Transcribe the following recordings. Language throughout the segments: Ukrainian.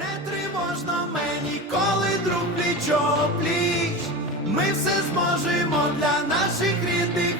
Не тривожно мені, коли друг плічо пліч. Ми все зможемо для наших рідних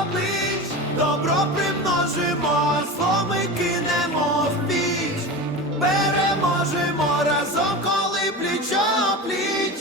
облич. Добро примножимо, зло ми кинемо в піч. Переможемо разом, коли плічо пліч.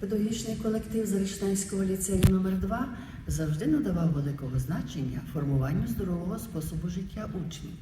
Педагогічний колектив Зарічненського ліцею номер 2 завжди надавав великого значення формуванню здорового способу життя учнів.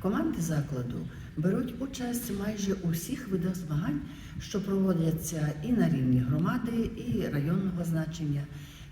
Команди закладу беруть участь майже у всіх видах змагань, що проводяться і на рівні громади, і районного значення.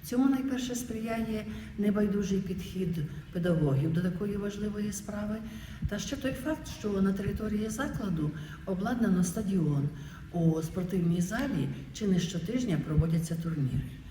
Цьому найперше сприяє небайдужий підхід педагогів до такої важливої справи, та ще той факт, що на території закладу обладнано стадіон. У спортивній залі чи не щотижня проводяться турніри.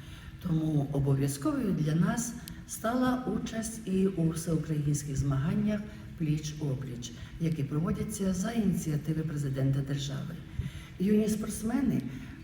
Тому обов'язковою для нас стала участь і у всеукраїнських змаганнях пліч опліч, які проводяться за ініціативи президента держави. Юні спортсмени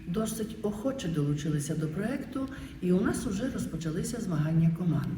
досить охоче долучилися до проекту, і у нас вже розпочалися змагання команд.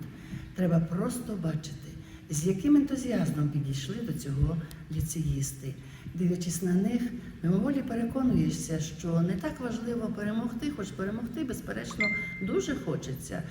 Треба просто бачити, з яким ентузіазмом підійшли до цього ліцеїсти. Dивлячись на них, мимоволі переконуєшся, що не так важливо перемогти, хоч перемогти, безперечно, дуже хочеться.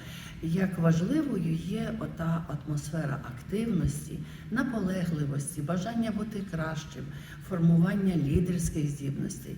Як важливою є ота атмосфера активності, наполегливості, бажання бути кращим, формування лідерських здібностей.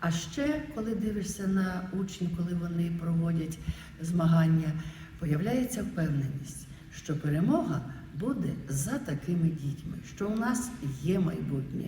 А ще, коли дивишся на учнів, коли вони проводять змагання, появляється впевненість, що перемога буде за такими дітьми, що у нас є майбутнє,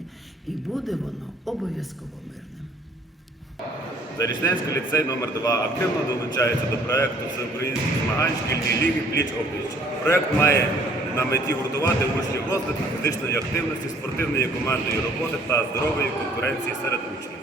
і буде воно обов'язково мирним. Зарічненський ліцей номер 2 активно долучається до проекту всеукраїнських змагань шкільні ліги пліч опліч. Проект має на меті гуртувати учнів розвитку фізичної активності, спортивної командної роботи та здорової конкуренції серед учнів.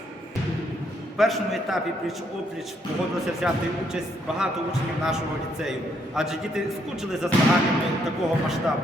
В першому етапі пліч опліч погодилося взяти участь багато учнів нашого ліцею, адже діти скучили за змаганнями такого масштабу.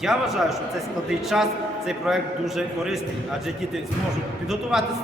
Я вважаю, що в цей складний час цей проект дуже корисний, адже діти зможуть підготувати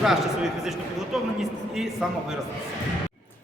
краще свою фізичну підготовленість і самовиразитися.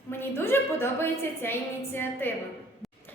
Мені дуже подобається ця ініціатива.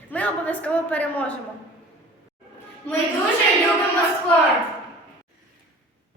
Ми обов'язково переможемо. Ми дуже любимо спорт.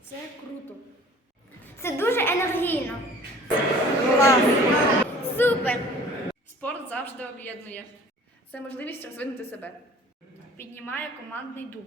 Це круто. Це дуже енергійно. Супер! Спорт завжди об'єднує. Це можливість розвинути себе. Піднімає командний дух.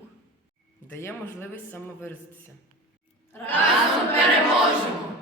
дає можливість самовиразитися. Разом переможемо!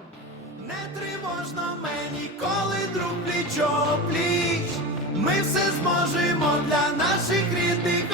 Не тривожно мені, коли друг плічо пліч. Ми все зможемо для наших рідних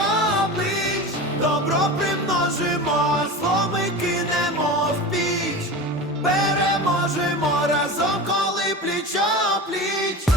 облич. Добро примножимо, зло ми кинемо в піч. Переможемо разом, коли плічо пліч.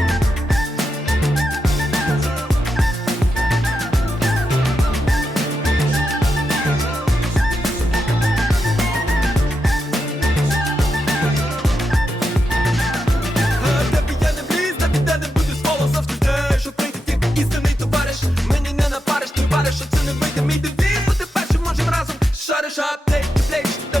Плеч, ти веч, ти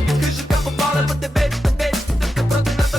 проти нас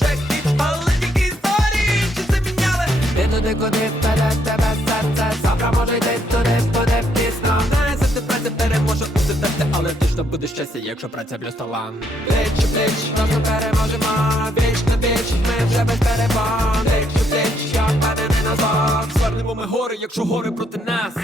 вже хіч, але тільки історії, чи заміняли. Ти туди, куди вперед тебе серце, завтра може йти туди, буде пізно. Не завжди праця переможе у серце, але точно буде щастя, якщо праця плюс талант. Плеч, плеч, разом переможемо, віч на віч, ми вже без перебон. Плеч, плеч, паде не назад. Звернемо ми гори, якщо гори проти нас.